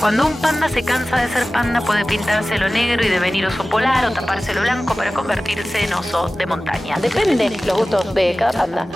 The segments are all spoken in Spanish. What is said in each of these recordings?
Cuando un panda se cansa de ser panda puede pintárselo negro y devenir oso polar o tapárselo blanco para convertirse en oso de montaña. Depende los gustos de cada panda.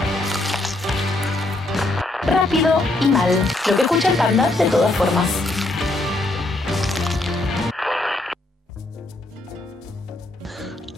Rápido y mal. Lo que escucha el panda de todas formas.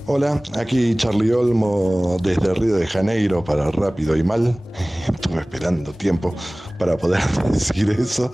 Hola, aquí Charlie Olmo desde Río de Janeiro para Rápido y Mal. Estuve esperando tiempo para poder decir eso.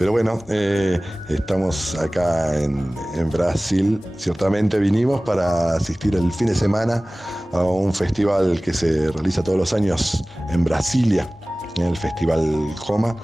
Pero bueno, eh, estamos acá en, en, Brasil. Ciertamente vinimos para asistir el fin de semana a un festival que se realiza todos los años en Brasilia, en el Festival Coma,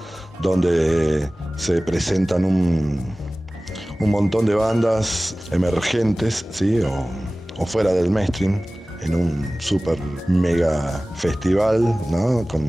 donde se presentan un, un montón de bandas emergentes, ¿sí? O, o fuera del mainstream, en un super mega festival, ¿no? Con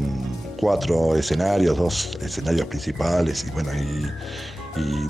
cuatro escenarios, dos escenarios principales y bueno, y,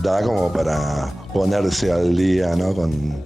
da como para ponerse al día, ¿no? Con,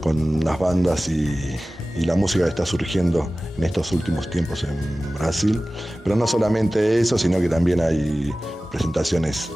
con las bandas y, y, la música que está surgiendo en estos últimos tiempos en Brasil. Pero no solamente eso, sino que también hay presentaciones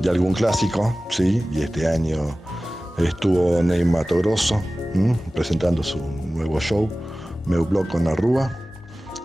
de algún clásico, ¿sí? Y este año estuvo Ney Mato Grosso, presentando su nuevo show, Meu Blog con Arrua,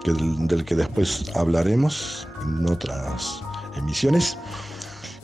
que del, que después hablaremos en otras emisiones.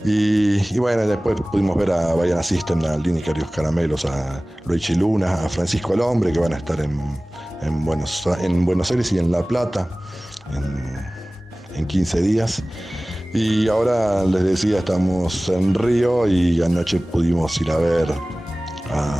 Y, bueno, después pudimos ver a Bayana System, a Lini Carios Caramelos, a Luigi Luna, a Francisco el Hombre, que van a estar en, en, Buenos, en Buenos Aires y en La Plata en, en 15 días. Y ahora les decía, estamos en Río y anoche pudimos ir a ver a,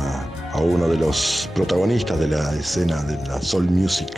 uno de los protagonistas de la escena de la soul music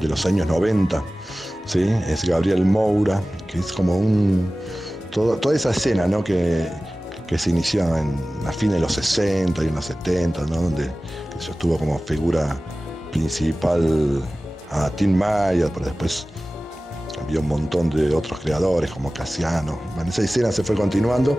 de los años 90, ¿sí? es Gabriel Moura, que es como un... Todo, toda esa escena ¿no? que, que se inició en, a fines de los 60 y en los 70, ¿no? donde eso estuvo como figura principal a Tim Mayer, pero después había un montón de otros creadores como Casiano. Bueno, esa escena se fue continuando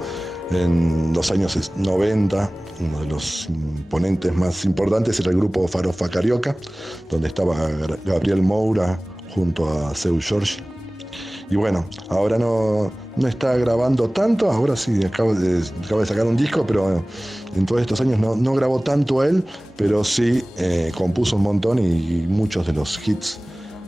en los años 90, uno de los ponentes más importantes era el grupo Farofa Carioca, donde estaba Gabriel Moura junto a Seu George. Y bueno, ahora no, no está grabando tanto, ahora sí, acaba de, acaba de sacar un disco, pero en todos estos años no, no grabó tanto él, pero sí eh, compuso un montón y, muchos de los hits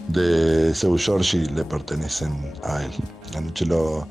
de Seu George le pertenecen a él. Anoche lo,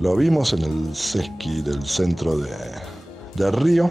lo vimos en el Sesqui del centro de, de Río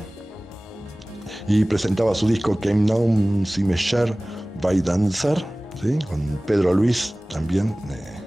y presentaba su disco Came Now Si Mechar by Dancer, ¿sí? con Pedro Luis también eh,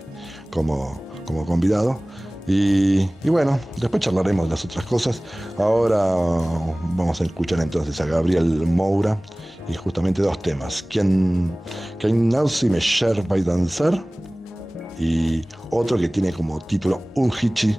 como, como convidado. Y, bueno, después charlaremos de las otras cosas. Ahora vamos a escuchar entonces a Gabriel Moura y justamente dos temas. Quien, quien Now Si Mechar by Dancer y otro que tiene como título Un Hichi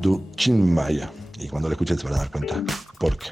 du Chinmaya. Y cuando lo escuchen se van a dar cuenta por qué.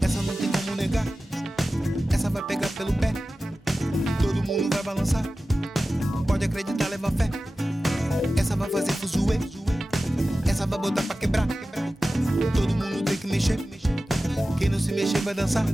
Essa não tem como negar. Essa vai pegar pelo pé. Todo mundo vai balançar. Pode acreditar, leva fé. Essa vai fazer fuzuê. Essa vai botar pra quebrar. Todo mundo tem que mexer. Quem não se mexer vai dançar.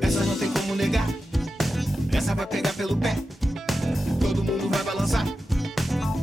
Essa não tem como negar. Essa vai pegar pelo pé. Todo mundo vai balançar.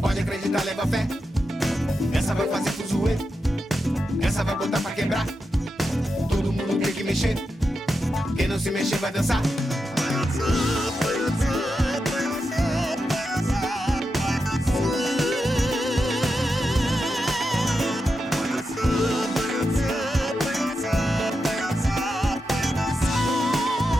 Pode acreditar, leva fé. Essa vai fazer fuzuê. Essa vai botar pra quebrar. Todo mundo tem que mexer. Quem não se mexer vai dançar.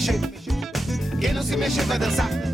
mexer. Quem não se mexer vai dançar.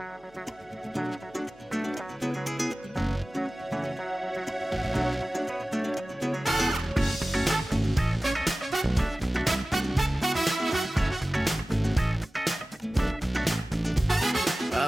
A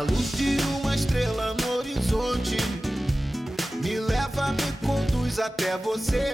luz de uma estrela no horizonte me leva, me conduz até você.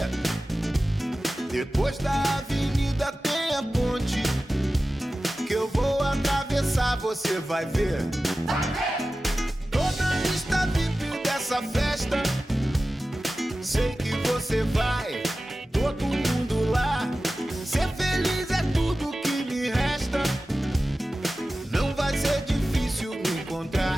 Depois da avenida tem a ponte que eu vou atravessar dançar, você vai ver. toda a lista VIP dessa festa.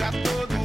a todos.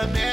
Jamaica.